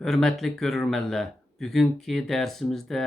Hörmətli görürmənlər, bugünkü dərsimizdə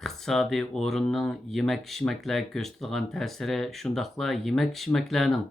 iqtisadi o'rinning yemək içməklərə göstərilən təsiri, şundaqla yemək içməklərinin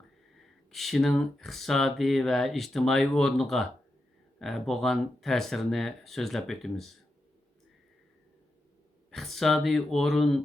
kishining iqtisodiy va ijtimoiy o'rniga e, bo'lgan ta'sirini so'zlab o'tamiz. iqtisodiy o'rin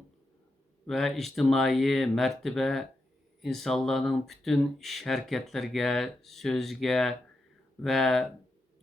va ijtimoiy martaba insonlarning butun ish harakatlariga,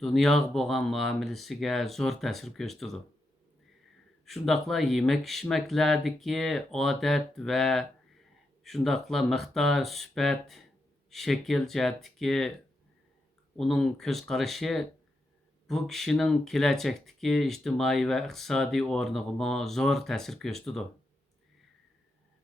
so'zga va dunyoga bo'lgan muomalasiga zo'r ta'sir ko'rsatadi. Shundaqla yemək içməklərdəki odat və shundaqla miqdor, sifət, shakl jihatdagi uning ko'z qarashi bu kishining kelajakdagi ijtimoiy va iqtisodiy o'rniga zo'r ta'sir ko'rsatadi.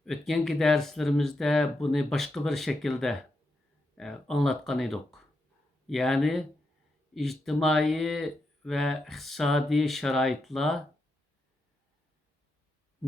O'tgangi darslarimizda buni boshqa bir shaklda e, anglatgan edik. Ya'ni ijtimoiy va iqtisodiy sharoitlar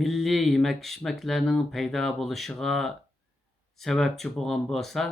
milliy yemək içməklərinin paydo bo'lishiga sababchi bo'lgan bo'lsa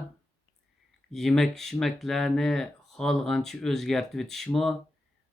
yemək içməklarni xohlagancha o'zgartib o'tishmi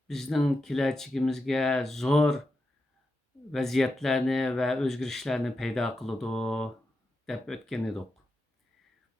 bizning kelajagimizga zo'r vaziyatlarni va o'zgarishlarni paydo qiladi deb o'tgan edik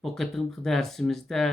bu qatimqi darsimizda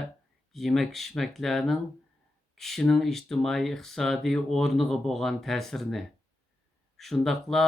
yemək kishining ijtimoiy iqtisodiy o'rniga bo'lgan ta'sirini shundoqla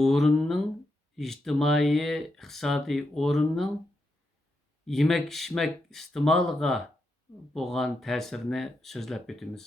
o'rinning ijtimoiy iqtisodiy o'rinning yemak ichmak iste'moliga bo'lgan ta'sirini so'zlab o'tamiz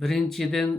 birinchidan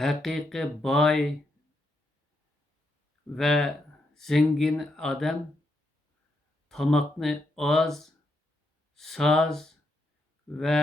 haqiqiy boy va zengin odam tomoqni oz soz va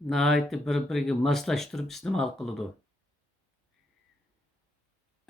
nihoyatda bir biriga moslashtirib iste'mol qiladi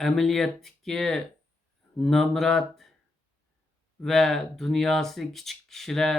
amaliyotdagi nomrod va dunyosi kichik kishilar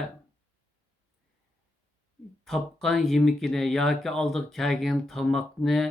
topgan yemikini yoki oldiga kelgan tomoqni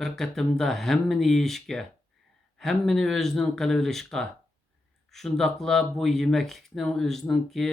bir qatimda hammani yeyishga hammani o'zining qilib olishga shundoqla bu yemaklikning o'zininki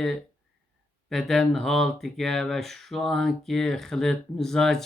beden halatiga ve şu anki xilit mizac.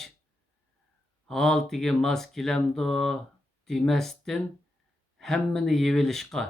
Kelamdi demasdan hammani yevilishqa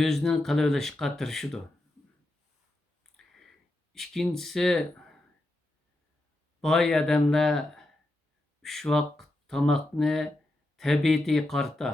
o'zining qilib olishga tirishidi ikkinchisi boy odamlar uch vaqt tomoqni tabiiy qarta.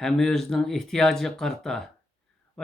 Ham o'zining ehtiyojiga qarta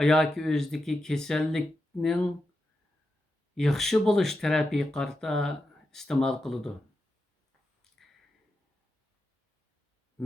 yoki o'zidagi kasallikning yaxshi bo'lish tarafiga qarata iste'mol qiladi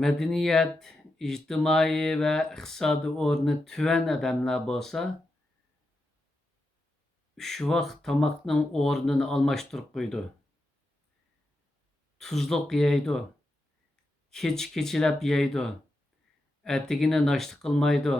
madaniyat ijtimoiy va iqtisodiy o'rni tuvan odamlar bo'lsa shu vaqt tomoqning o'rnini almashtirib qo'ydi. Tuzliq yeydi kech kechilab yeydi atigini nashta qilmaydi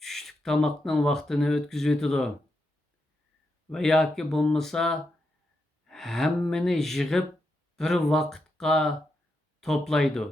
tushlik tomoqning vaqtini o'tkazib o'tadi va yoki bo'lmasa hammani yig'ib bir vaqtga to'playdi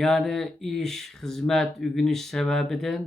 ya'ni ish xizmat o'g'inish sababidan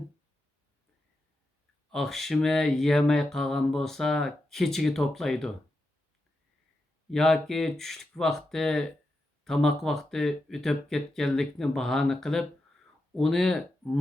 oqshimi yemay qolgan bo'lsa kechiga to'playdi yoki tushlik vaqti tomoq vaqti o'tib ketganlikni bahona qilib uni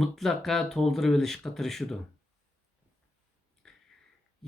mutlaqo to'ldirib olishga tirishadi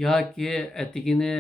yoki atigini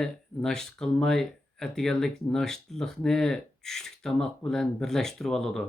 nasht qilmay atiganlik nashtliqni tushlik tomoq bilan birlashtirib oladi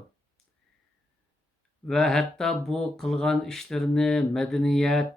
va hatto bu qilgan ishlarini madaniyat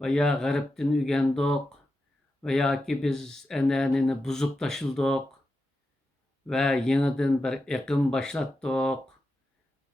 va yo g'arbdan o'rgandik va yoki biz an'anani buzib tashildik va yangidan bir iqim boshlatdik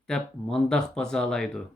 deb mandaq bazalaydı.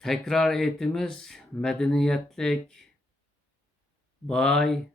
Tekrar eğitimiz medeniyetlik, bay,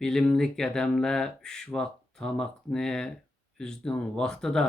bilimlik adamlar üç vaqt tamaqni o'zining vaqtida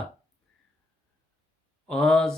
oz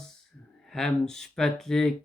ham sifatlik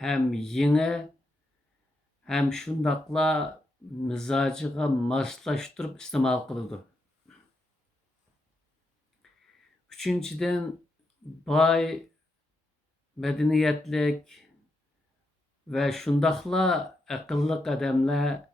ham yangi ham shundoqla mizojiga moslashtirib iste'mol qiladi Üçüncüden bay, medeniyetlik, ve şundakla akıllık adamlar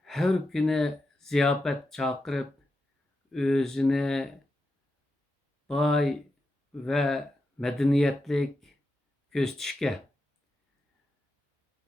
her günü ziyafet çakırıp özüne bay ve medeniyetlik göz tişke.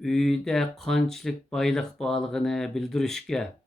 Uyda qanchalik boyliq borlig'ini bildirishga,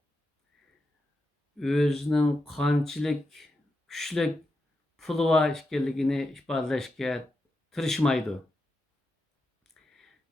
o'zining qanchalik kuchlik puli bor ekanligini ifodalashga tirishmaydi.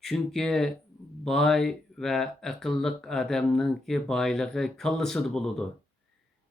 Chunki boy va aqlliq odamninki boyligi kallasida bo'ladi.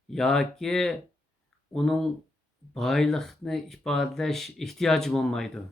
yoki uning boyliqni ifodalash ehtiyoji bo'lmaydi.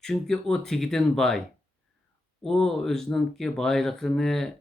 Chunki u tegidan boy. u o'zininki boyligini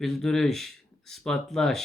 bildirish isbotlash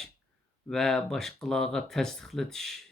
va boshqalarga tasdiqlatish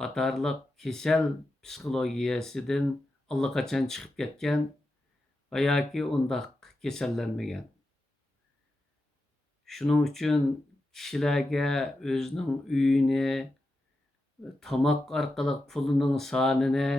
qatorliq kasal psixologiyasidan allaqachon chiqib ketgan va yoki undoq kasallanmagan shuning uchun kishilarga o'zining uyini tomoq orqali pulining sonini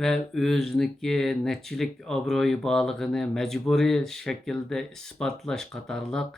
ve o'ziniki nechilik obro'yi borlig'ini majburiy shaklda isbotlash qatorliq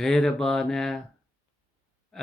g'ayribona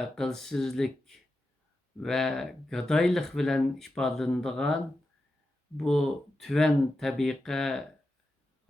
aqlsizlik va gadoylik bilan ifodalanadigan bu tuvan tabiqa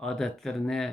odatlarini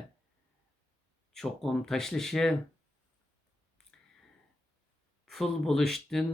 cho'qim tashlashi pul bo'lishdan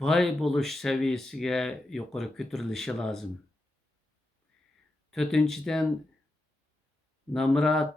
boy bo'lish saviyasiga yuqori ko'tarilishi lozim to'rtinchidan namrat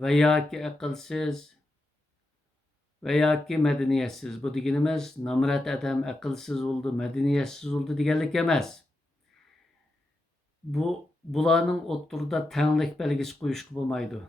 va yoki aqlsiz va yoki madaniyatsiz bu deganimiz namrat odam aqlsiz bo'ldi madaniyatsiz bo'ldi deganlik emas bu bularning o'ttirida tanglik belgisi qo'yishga bo'lmaydi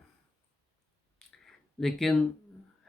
lekin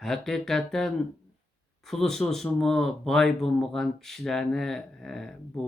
haqiqatan Fulususumu boy bo'lmagan kishilarni e, bu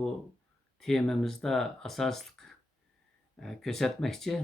temamizda asosliq e, ko'rsatmoqchi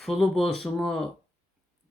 puli bo'lsimi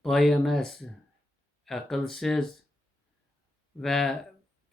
boy emas aqlsiz va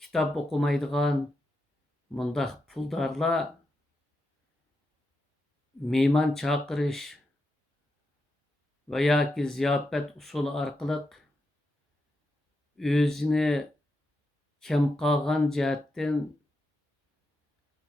kitob o'qimaydigan mundaq puldorlar mehmon chaqirish va yoki ziyofat usuli orqali özünü kem qalğan cəhətdən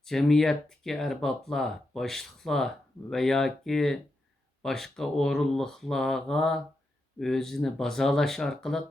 cəmiyyətdəki ərbablar, başlıqlar və ya ki başqa orunluqlarga özünü bazalaş arqılıq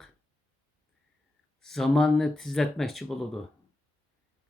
zamanını tizletmekçi buludu.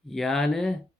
Yani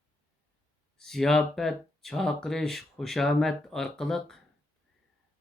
ziyafət, çaqırış, xoşamət arqılıq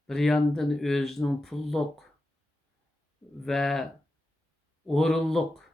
bir yandan özünün və o'rinliq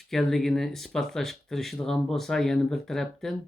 ekanligini isbotlashga tirishadigan bo'lsa yana bir tarafdan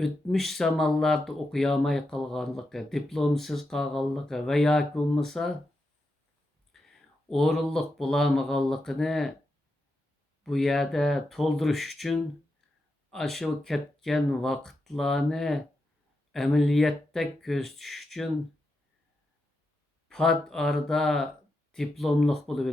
o'tmish zamonlarda o'qiyolmay qolganligi diplomsiz qolganligi va yoki bo'lmasa o'rinliq bo'lolmaganligini bu yerda to'ldirish uchun shu ketgan vaqtlarni amaliyotda ko'zitish uchun pat arda diplomluq bo'lib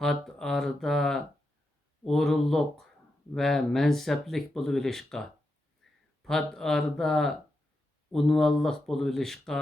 pat arada o'rinliq va mansablik bo'lib pat arada unvonliq bo'lib olishqa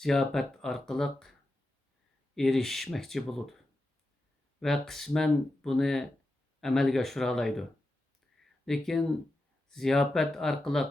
ziyofat orqali erishishmoqchi bo'ladi va qisman buni amalga oshira oladi lekin ziyofat orqali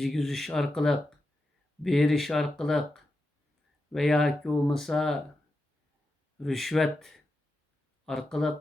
yegizish orqali berish orqali veya ki olmasa rüşvet arqılıq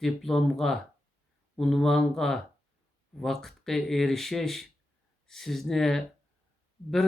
diplomga, unvonga, vaqtga erishish sizni bir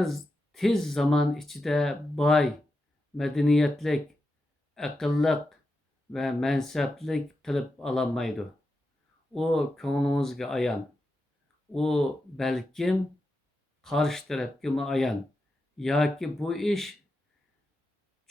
tez zaman ichida boy, madaniyatlik, aqlliq va mansablik qilib ololmaydi. U ko'nglingizga ayon. U balkim qarshi tarafga ayon yoki bu ish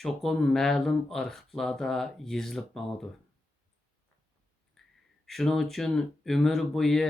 cho'qim ma'lum arxivlarda yozilib mangdi shuning uchun umr bo'yi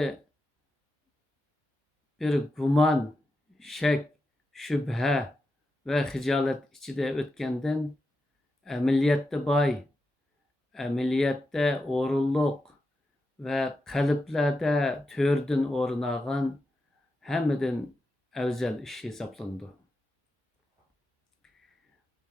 bir gumon shak shubha va hijolat ichida o'tgandan amaliyotda boy amaliyotda o'rinliq ve kalplerde tördün ornagan hemmeden evzel iş hesaplandı.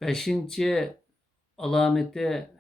Beşinci alameti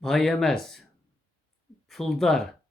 bayemez, puldar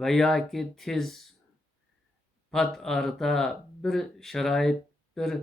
veya ki tiz pat arada bir şerait, bir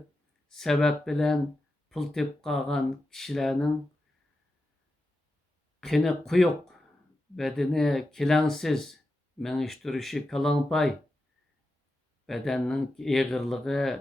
sebep bilen pul tep kalgan kişilerin kini kuyuk, bedeni kilansiz, meniş duruşu kalanpay, bedeninin eğirliği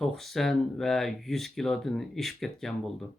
90 ve 100 kilodan işip ketken buldu.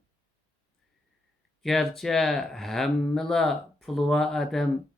Gerçi hemmila pulva adam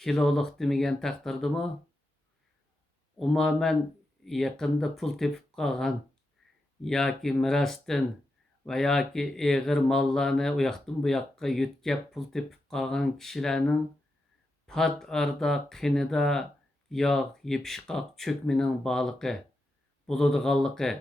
kiloluk demigen taktırdı mı? Umumen yakında pul tepip kalgan yoki mirasdan va yoki eg'ir mollarni u yoqdan bu yoqqa yutkab pul tepib qolgan kishilarning pat arda qinida yog' yepishqoq cho'kmining borligi bo'ladiganligi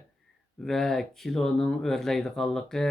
va kiloning o'rlaydiganligi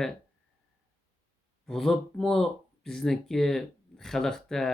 bo'libmi bizniki xalqda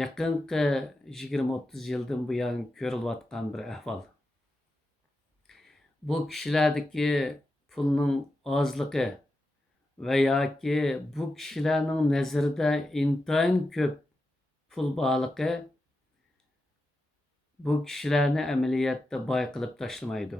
yaqinqi yigirma o'ttiz yildan buyon ko'rilayotgan bir ahvol. Bu kishilardagi pulning ozligi va yoki bu kishilarning nazarida intayin ko'p pul borligi bu kishilarni amaliyotda boy qilib tashlamaydi.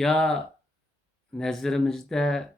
Yo nazarimizda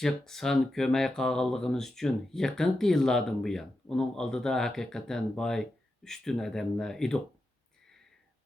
jiq son ko'may qolganligimiz uchun yaqinqi yillardan buyon uning oldida haqiqatan boy ustun odamlar edik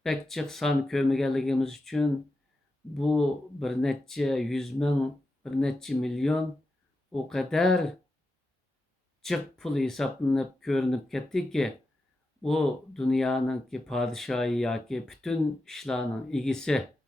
bak jiq son ko'maganligimiz uchun bu bir neçe yüz ming bir neçe milyon o kadar çık pul hesaplanıp ko'rinib ketdiki bu dunyoninki podshoyi yoki butun ishlarning egisi deb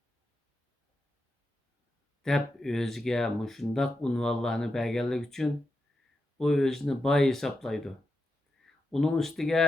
o'ziga mushundoq unvonlarni berganlik uchun u o'zini boy hisoblaydi uning ustiga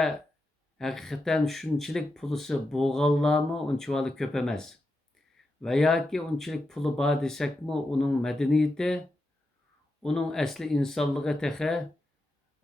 haqiqatan shunchalik pulisi bo'lganlarmi unchalik ko'p emas veya ki unchalik puli bor desakmi uning madaniyati uning asli insonligi tehi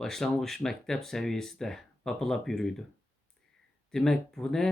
boshlang'ich maktab saviyasida papalab yuriydi demak buni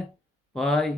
boy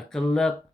aqlliq va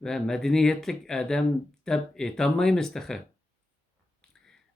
madaniyatlik odam deb aytolmaymiz tehi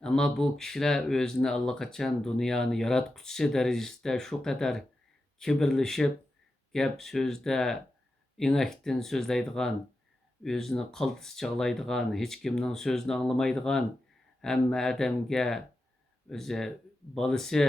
ammo bu kishilar o'zini allaqachon dunyoni yaratquchisi darajasida shu qadar kibrlashib gap so'zda ingakdan so'zlaydigan o'zini qaltis chog'laydigan hech kimning so'zini anglamaydigan hamma odamga o'zi bolasi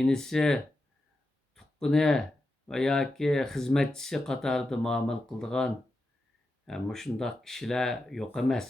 inisi tuqquni va yoki xizmatchisi qatorida muomala qiladigan shundoq kishilar yo'q emas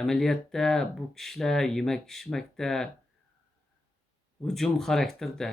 amaliyotda bu kishilar yemak ichmakda hujum xarakterda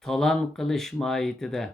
talon qilish mohiyatida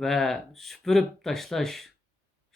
va supurib tashlash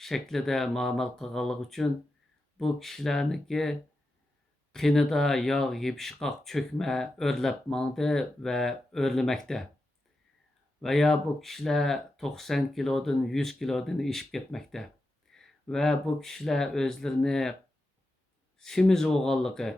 shaklida muomala qilganligi uchun bu kishilarniki qinida yog' yepishqoq cho'kma o'rlab mangdi va o'rlamoqda va yo bu kishilar to'qson kilodan yuz kilodan eshib ketmoqda va bu kishilar o'zlarini semiz bo'lganligi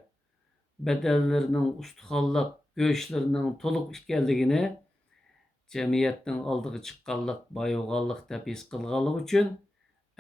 badallarining ustixonliq go'shtlarining to'liq ekanligini jamiyatning oldiga chiqqanlik boyug'anlik deb his qilganligi uchun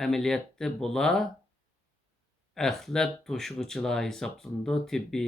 əməliyyatda bular əxlət toşuğucular hesablandı tibbi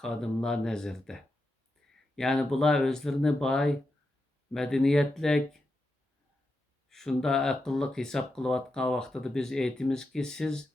xadimlar nəzərdə. Yəni bular özlərini bay, mədəniyyətlik, şunda aqıllıq hesab qılıbatqan vaxtıda biz eytimiz ki, siz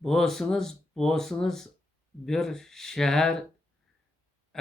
bolsunuz, bolsunuz bir şəhər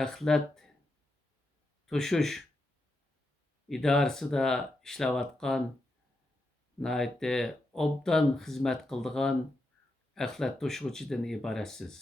əxlət toşuş idarəsi da işləvatqan naiti obdan xizmat qildigan axlat to'shg'uchidan iboratsiz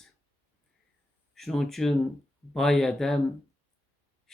shuning uchun boy odam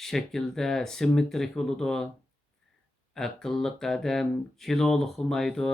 shaklda simmetrik bo'ladi aqlli odam kiloli qilmaydi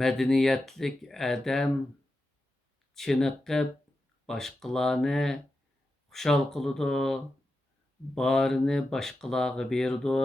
madaniyatlik odam chiniqib boshqalarni xushol qiladi borini boshqalarga berdi.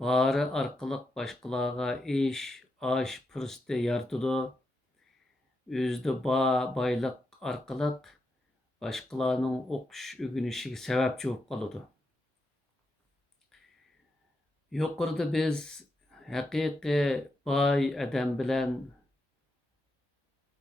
Bari arqılıq başqalarga iş, aş, fürsəti yaratıdı. Özdə ba, baylıq arqılıq başkalarının okuş ögünüşüge sebepçi bolup kalıdy. Yuqorida biz haqiqiy boy odam bilan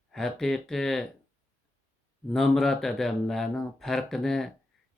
haqiqiy namrat odamlarning farqini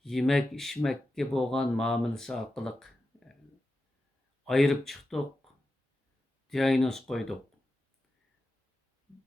yemek içmekке bo'lgan muomalasi orqali ayirib chiqdik, diagnoz qo'ydik.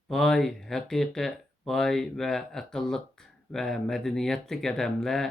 Boy, haqiqiy boy va aqlliq va madaniyatlik odamlar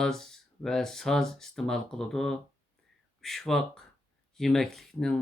oz va soz iste'mol qiladi. Ushvoq yemeklikning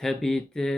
tabiati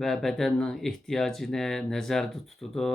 va badanning ehtiyojini nazarda tutadi.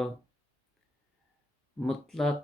Mutlaq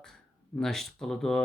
nashta qiladi.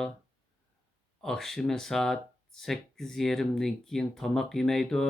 Akşamı saat 8.20'dan keyin tomoq yemaydi.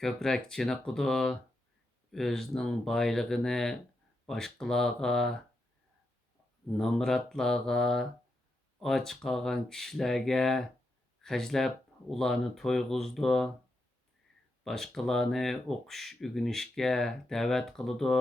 Ko'proq chiniqidi. O'zining boyligini boshqalarga, nomratlarga, och qolgan kishilarga xajlab ularni to'yg'izdi. Boshqalarni o'qish, o'rganishga da'vat qiladi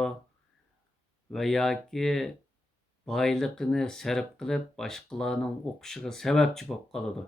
va yoki boyligini sarf qilib, boshqalarning o'qishiga sababchi bo'lib qoladi.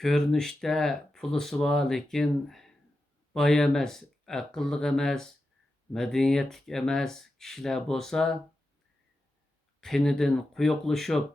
Ko'rinishda pulisi bor, lekin boy emas, aqlli madaniyatlik emas kishilar bo'lsa, qinidan quyuqlashib,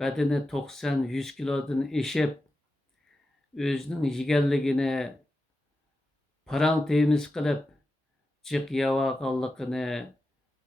badani 90-100 kilodan eshib, o'zining yeganligini parang temiz qilib, jiq yavaganligini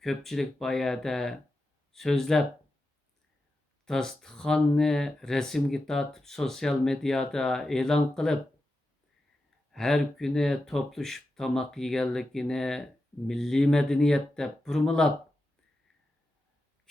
ko'pchilik boyada so'zlab, dasturxonni rasmga tortib, sotsial mediada e'lon qilib, har kuni to'plashib tomoq yeganligini milliy madaniyat deb burmilab,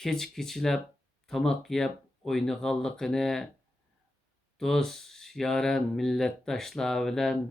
kech kechalab tomoq yeb o'ynaganligini do'st, yoran, millatdoshlar bilan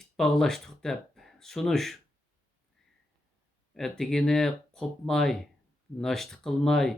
itbog'lashdik deb sunish etigini qopmay, nashta qilmay,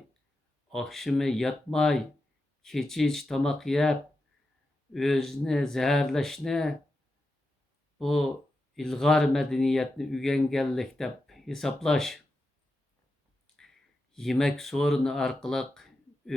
akşamı yatmay, kechish tomoq yeb, o'zini zaharlashni bu ilg'or madaniyatni o'rganganlik deb hisoblash, yemak so'rini orqali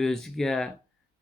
o'ziga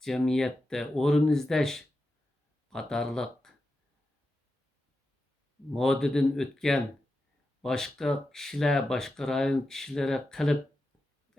jamiyatda o'rin izlash qatorliq modadan o'tgan boshqa kishilar, boshqa rayon kishilari qilib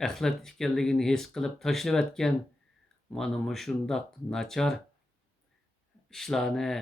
axlat ekanligini his qilib tashlayotgan mana shundoq nachar ishlarni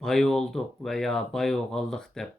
boy oldik va yo boy olganlik deb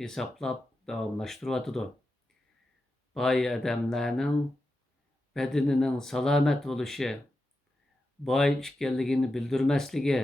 hisoblab davomlashtiryotidi. Boy odamlarning badanining salomat bo'lishi, boy ekanligini bildirmasligi,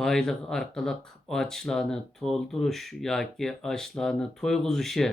boylik orqali ochlarni to'ldirish yoki ochlarni to'yg'izishi,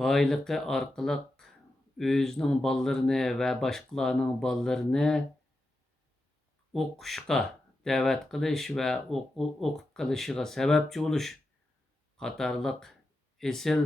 boyligi orqali o'zining bolalarini va boshqalarning bolalarini o'qishga da'vat qilish va o'qib qilishiga sababchi bo'lish qatorliq esil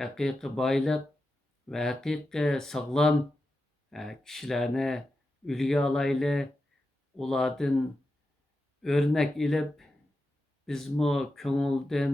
haqiqiy boylik va haqiqiy sog'lom kishilarni ulga olayli ulardan o'rnak ilib bizmi ko'ngildan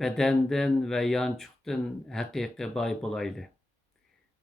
badandan va yonchuqdan haqiqiy boy bo'layli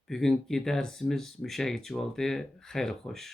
bugungi darsimiz mushagicha bo'ldi. Xayr xo'sh